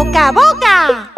Toca boca.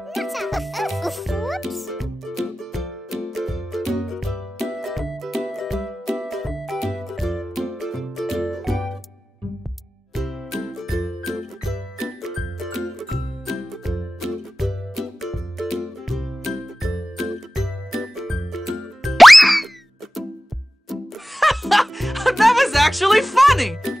Actually funny!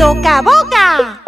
Toca boca.